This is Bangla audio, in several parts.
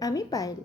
আমি পায়েল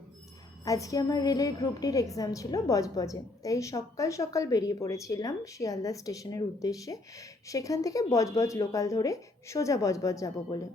আজকে আমার রেলের গ্রুপ ডির এক্সাম ছিল বজবজে। তাই সকাল সকাল বেরিয়ে পড়েছিলাম শিয়ালদা স্টেশনের উদ্দেশ্যে। সেখান থেকে বজবজ লোকাল ধরে সোজা বজবজ যাব বলে।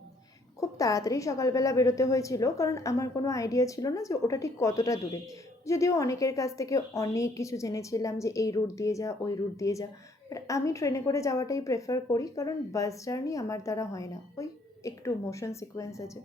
খুব তাড়াতাড়ি সকালবেলা বেরোতে হয়েছিল কারণ আমার কোনো আইডিয়া ছিল না যে ওটা ঠিক কতটা দূরে। যদিও অনেকের কাছ থেকে অনেক কিছু জেনেছিলাম যে এই রুট দিয়ে যা, ওই রুট দিয়ে যা। বাট আমি ট্রেনে করে যাওয়াটাই প্রেফার করি কারণ বাস জার্নি আমার দ্বারা হয় না। ওই একটু মোশন সিকোয়েন্স আছে।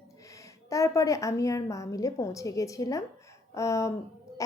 তারপরে আমি আর মা মিলে পৌঁছে গেছিলাম।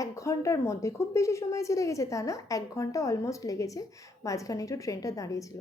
এক ঘণ্টার মধ্যে, খুব বেশি সময় যে লেগেছে তা না, এক ঘণ্টা অলমোস্ট লেগেছে, মাঝখানে একটু ট্রেনটা দাঁড়িয়েছিল।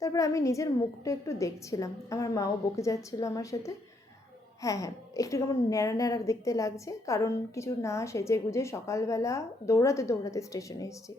তারপর আমি নিজের মুখটা একটু দেখছিলাম, আমার মাও বকে যাচ্ছিল আমার সাথে। হ্যাঁ হ্যাঁ একটু কেমন ন্যাড়া ন্যাড়া দেখতে লাগছে, কারণ কিছু না সেজে গুজে সকালবেলা দৌড়াতে দৌড়াতে স্টেশনে এসেছি।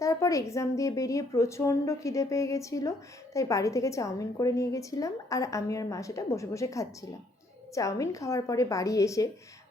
তারপর এক্সাম দিয়ে বেরিয়ে প্রচণ্ড খিদে পেয়ে গেছিল, তাই বাড়ি থেকে চাউমিন করে নিয়ে গেছিলাম, আর আমি আর মা সেটা বসে বসে খাচ্ছিলাম। চাউমিন খাওয়ার পরে বাড়ি এসে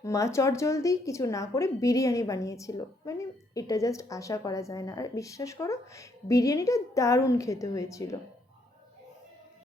মা চটজলদি কিছু না করে বিরিয়ানি বানিয়েছিল। মানে এটা জাস্ট আশা করা যায় না। আর বিশ্বাস করো, বিরিয়ানিটা দারুণ খেতে হয়েছিল।